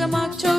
yaşamak çok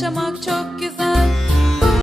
Yaşamak çok güzel.